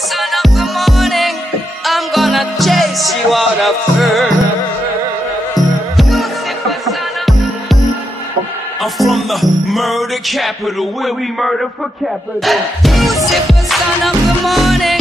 son of the morning, I'm gonna chase you out of. Lucifer, I'm from the murder capital, where we murder for capital. Lucifer, son of the morning,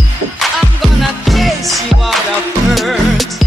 I'm gonna chase you out of earth.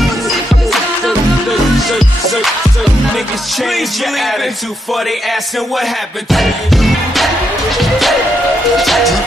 Lucifer, son of the So, so, so, niggas change your attitude for they asking what happened to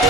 you.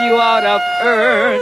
You out of earth.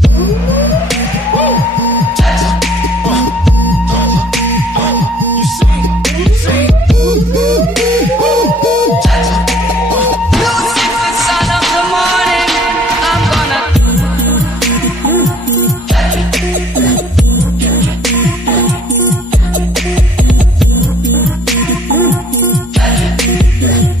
You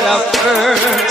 chase you out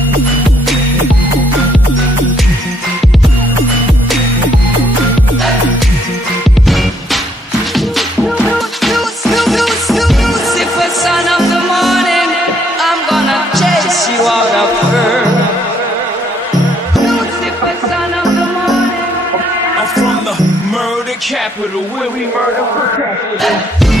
murder capital, where we murder for capital.